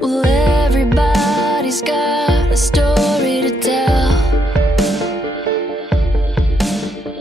Well, everybody's got a story to tell.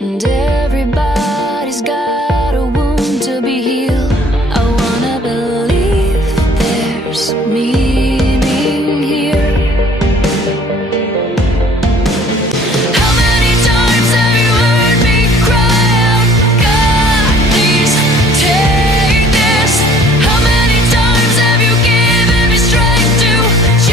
And everybody's got a wound to be healed. I wanna believe there's me.